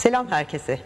Selam herkese.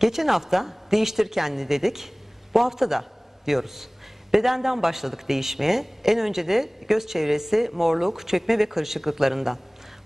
Geçen hafta değiştir kendini dedik. Bu hafta da diyoruz. Bedenden başladık değişmeye. En önce de göz çevresi, morluk, çökme ve karışıklıklarından.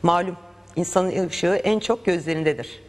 Malum insanın ışığı en çok gözlerindedir.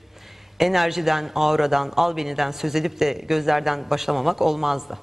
Enerjiden, auradan, albeniden söz edip de gözlerden başlamamak olmazdı.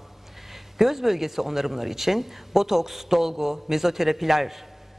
Göz bölgesi onarımları için botoks, dolgu, mezoterapiler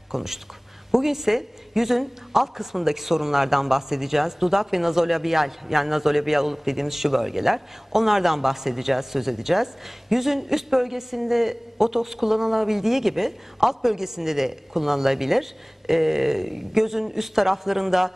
konuştuk. Bugün ise yüzün alt kısmındaki sorunlardan bahsedeceğiz. Dudak ve nazolabiyal yani nazolabiyal oluk dediğimiz şu bölgeler. Onlardan bahsedeceğiz, söz edeceğiz. Yüzün üst bölgesinde botoks kullanılabildiği gibi alt bölgesinde de kullanılabilir. Ee, gözün üst taraflarında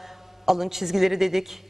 alın çizgileri dedik,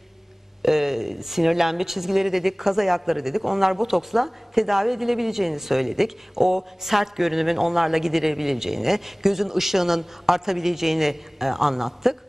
e, sinirlenme çizgileri dedik, kaz ayakları dedik. Onlar botoksla tedavi edilebileceğini söyledik. O sert görünümün onlarla giderebileceğini, gözün ışığının artabileceğini e, anlattık.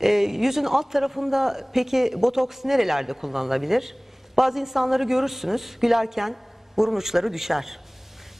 E, yüzün alt tarafında peki botoks nerelerde kullanılabilir? Bazı insanları görürsünüz gülerken burun uçları düşer.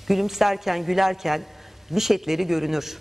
Gülümserken, gülerken diş etleri görünür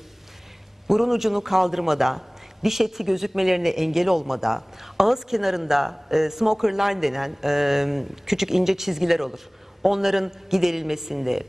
burun ucunu kaldırmada, diş eti gözükmelerine engel olmada, ağız kenarında e, smoker line denen e, küçük ince çizgiler olur. Onların giderilmesinde,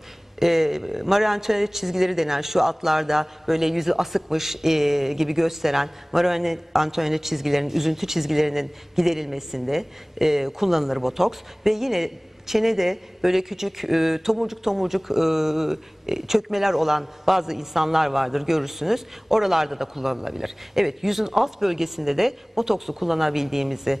e, Marie Antoinette çizgileri denen şu altlarda böyle yüzü asıkmış e, gibi gösteren Marie Antoinette çizgilerinin, üzüntü çizgilerinin giderilmesinde e, kullanılır botoks ve yine çenede böyle küçük e, tomurcuk tomurcuk e, e, çökmeler olan bazı insanlar vardır görürsünüz. Oralarda da kullanılabilir. Evet yüzün alt bölgesinde de botoksu kullanabildiğimizi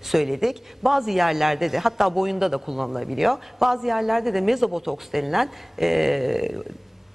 söyledik. Bazı yerlerde de hatta boyunda da kullanılabiliyor. Bazı yerlerde de mezobotoks denilen e,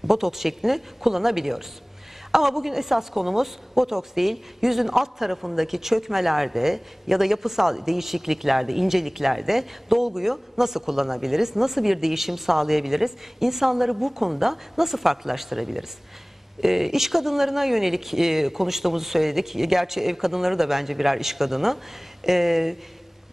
botoks şeklini kullanabiliyoruz. Ama bugün esas konumuz botoks değil, yüzün alt tarafındaki çökmelerde ya da yapısal değişikliklerde, inceliklerde dolguyu nasıl kullanabiliriz, nasıl bir değişim sağlayabiliriz, insanları bu konuda nasıl farklılaştırabiliriz? E, iş kadınlarına yönelik e, konuştuğumuzu söyledik. Gerçi ev kadınları da bence birer iş kadını. E,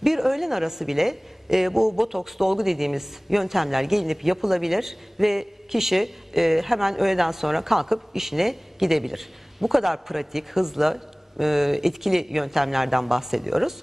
bir öğlen arası bile e, bu botoks dolgu dediğimiz yöntemler gelinip yapılabilir ve kişi e, hemen öğleden sonra kalkıp işine gidebilir. Bu kadar pratik, hızlı, e, etkili yöntemlerden bahsediyoruz.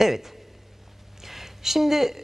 Evet. Şimdi e,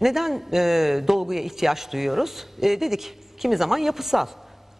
neden e, dolguya ihtiyaç duyuyoruz? E, dedik kimi zaman yapısal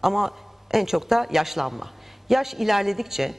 ama en çok da yaşlanma. Yaş ilerledikçe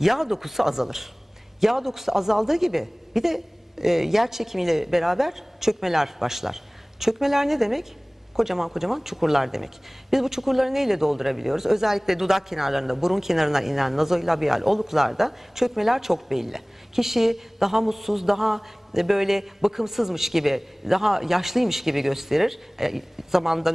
yağ dokusu azalır. Yağ dokusu azaldığı gibi bir de e, yer çekimiyle beraber çökmeler başlar. Çökmeler ne demek? Kocaman kocaman çukurlar demek. Biz bu çukurları neyle doldurabiliyoruz? Özellikle dudak kenarlarında, burun kenarına inen nazolabiyal oluklarda çökmeler çok belli. Kişiyi daha mutsuz, daha e, böyle bakımsızmış gibi, daha yaşlıymış gibi gösterir. E, zamandan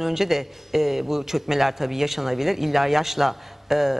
önce de e, bu çökmeler tabii yaşanabilir. İlla yaşla e,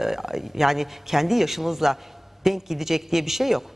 yani kendi yaşınızla denk gidecek diye bir şey yok.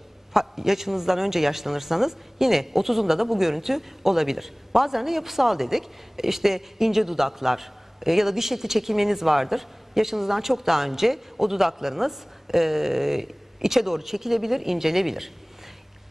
Yaşınızdan önce yaşlanırsanız yine 30'unda da bu görüntü olabilir. Bazen de yapısal dedik. E, İşte ince dudaklar e, ya da diş eti çekilmeniz vardır. Yaşınızdan çok daha önce o dudaklarınız e, içe doğru çekilebilir, incelebilir.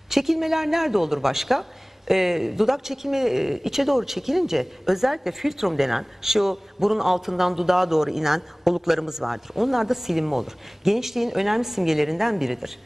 Çekilmeler nerede olur başka? Ee, dudak çekimi e, içe doğru çekilince özellikle filtrum denen şu burun altından dudağa doğru inen oluklarımız vardır. Onlarda silinme olur. Gençliğin önemli simgelerinden biridir.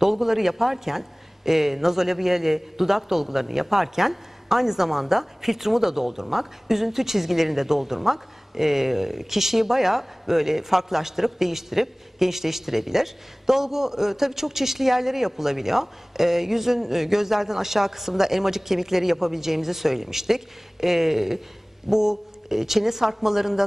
Dolguları yaparken, e, nazolabiyeli dudak dolgularını yaparken aynı zamanda filtrumu da doldurmak, üzüntü çizgilerini de doldurmak e, kişiyi bayağı böyle farklılaştırıp değiştirip gençleştirebilir. Dolgu e, tabii çok çeşitli yerlere yapılabiliyor. E, yüzün e, gözlerden aşağı kısmında elmacık kemikleri yapabileceğimizi söylemiştik. E, bu e, çene sarkmalarında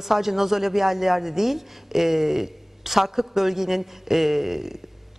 sadece nazolabiyallerde değil, e, sarkık bölgenin e,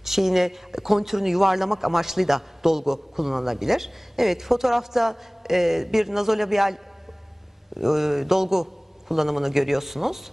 şeyini kontürünü yuvarlamak amaçlı da dolgu kullanılabilir. Evet fotoğrafta e, bir nazolabiyal e, dolgu kullanımını görüyorsunuz.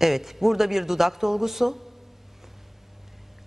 Evet, burada bir dudak dolgusu.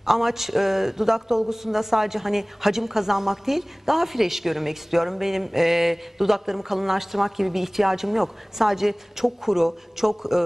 Amaç e, dudak dolgusunda sadece hani hacim kazanmak değil, daha fresh görünmek istiyorum. Benim e, dudaklarımı kalınlaştırmak gibi bir ihtiyacım yok. Sadece çok kuru, çok e,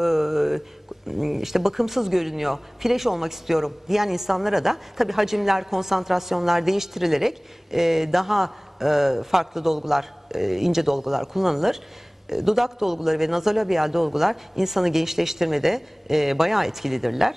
işte bakımsız görünüyor, fresh olmak istiyorum diyen insanlara da tabii hacimler, konsantrasyonlar değiştirilerek e, daha e, farklı dolgular, e, ince dolgular kullanılır. E, Dudak dolguları ve nazolabiyal dolgular insanı gençleştirmede e, bayağı etkilidirler.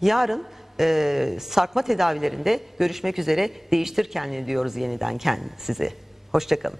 Yarın e, sarkma tedavilerinde görüşmek üzere. Değiştir kendini diyoruz yeniden kendini size. Hoşçakalın.